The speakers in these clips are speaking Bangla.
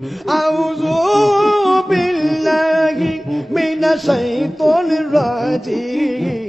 أعوذ بالله من الشيطان الرجيم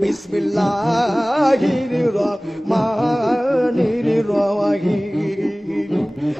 بسم الله الرحمن الرحيم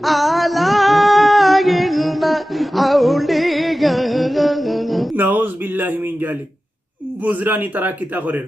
على الأولياء নাউজ বিল্লাহি মিন জালিক বুজরানি তারা কিতা করেন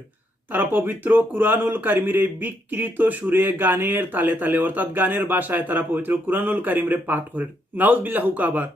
তারা পবিত্র কুরআনুল কারিমের বিকৃত সুরে গানের তালে তালে, অর্থাৎ গানের বাসায় তারা পবিত্র কুরআনুল কারিমরে পাঠ করেন। নাউজ বিল্লাহ আবার।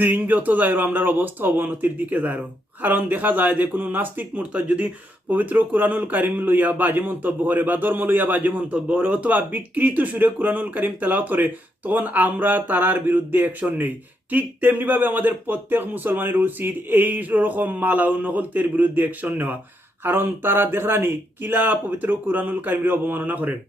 দিন যত যায় আমরার অবস্থা অবনতির দিকে যায় কারণ দেখা যায় যে কোনো নাস্তিক মূর্তার যদি পবিত্র কুরআনুল কারিম লইয়া বাজে মন্তব্য করে বা ধর্ম লইয়া বাজে মন্তব্য করে অথবা বিকৃত সুরে কুরআনুল কারিম তেলাওয়াত করে, তখন আমরা তারার বিরুদ্ধে অ্যাকশন নেই। ঠিক তেমনিভাবে আমাদের প্রত্যেক মুসলমানের উচিত এই রকম মালা ও নহলতের বিরুদ্ধে অ্যাকশন নেওয়া। কারণ তারা দেখরানি কিলা পবিত্র কুরআনুল কারিমের অবমাননা করেন।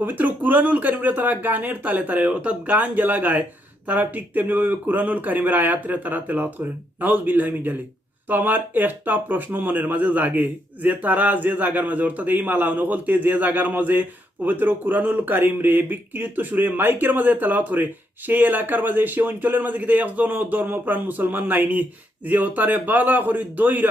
পবিত্র কুরআনুল কারিমের তারা গানের তালে তালে, অর্থাৎ গান জেলা গায়, তারা ঠিক তেমনিভাবে কুরআনুল কারিমের আয়াতরে তারা তেলাওয়াত করেন। নাউজ বিল্লাহি জালিক। তো আমার একটা প্রশ্ন মনের মাঝে জাগে যে তারা যে জায়গার মাঝে, অর্থাৎ এই মালা নহলতে যে জায়গার মাঝে পবিত্র কুরআনুল কারিম রে বিকৃত সুরে মাইকের মাঝে তেলাওয়াত করে, সেই এলাকার মাঝে, সেই অঞ্চলের মাঝে কিন্তু একজন ধর্মপ্রাণ মুসলমান নাইনি যে ও তারে বালা করি দইরে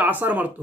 আসার মারত?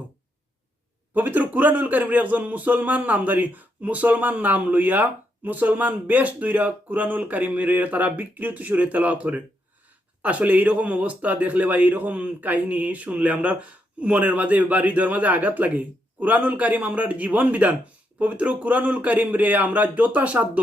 পবিত্র কুরআনুল কারিম রে একজন মুসলমান নামদারি মুসলমান নাম লইয়া মুসলমান বেশ দুইরা কুরআনুল কারিমের তারা বিকৃত সুরে তেলাওয়াত করে। আসলে এইরকম অবস্থা দেখলে বা এইরকম কাহিনী শুনলে আমরা মনের মাঝে বা হৃদয়ের মাঝে আঘাত লাগে। কুরআনুল কারিম আমরা জীবন বিধান। পবিত্র কুরআনুল কারিম রে আমরা যথাসাধ্য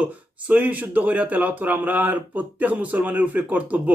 সহি শুদ্ধ করিয়া তেলাওয়াত করা আমরা প্রত্যেক মুসলমানের উপরে কর্তব্য।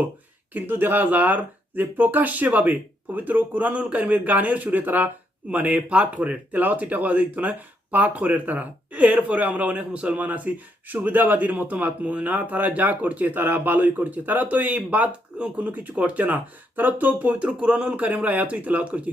কিন্তু দেখা যার যে প্রকাশ্যভাবে পবিত্র কুরআনুল কারিমের গানের সুরে তারা মানে পাঠ করে তেলাওয়াত এটা করা যেত না পাঠ করে তারা। এরপরে আমরা অনেক মুসলমান আছি, সুবিধাবাদীর মতো মাতমু। না, তারা যা করছে তারা ভালোই করছে। তারা তো এই বাদ কোনো কিছু করছে না। তারা তো পবিত্র কুরআনুল কারিমরা এতই তেলাওয়াত করছে।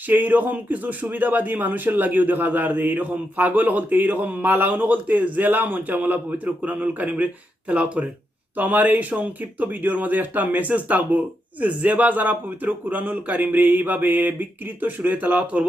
সেই রকম কিছু সুবিধাবাদী মানুষের লাগিও দেখা যায় যে এইরকম পাগল হলতে, এইরকম মালাউন হলতে, জেলা মঞ্চামলা পবিত্র কুরআনুল কারিমরে তেলাওয়াত করে। তো আমার এই সংক্ষিপ্ত ভিডিওর মধ্যে একটা মেসেজ থাকব যে, যেবা যারা পবিত্র কুরআনুল কারিমরে এইভাবে বিকৃত সুরে তেলাওয়াত করব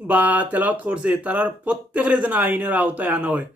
বা তেলাওয়াত করছে তারার প্রত্যেকের যেন আইনের আওতায় আনা হয়।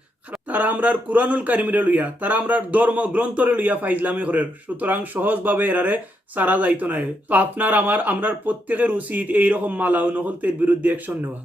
তারা আমরার কুরআনুল কারিমরে লইয়া, তারা আমরার ধর্ম গ্রন্থরে লইয়া ফাইজলামি করে, সুতরাং সহজভাবে এরারে সারা যাইতো না। তো আপনার আমার, আমরার প্রত্যেকের উচিত এইরকম মালা নহলতের বিরুদ্ধে অ্যাকশন নেওয়া।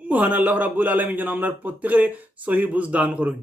মহান আল্লাহ রাব্বুল আলমী যেন আমরা প্রত্যেকের সহি বুঝ দান করুন।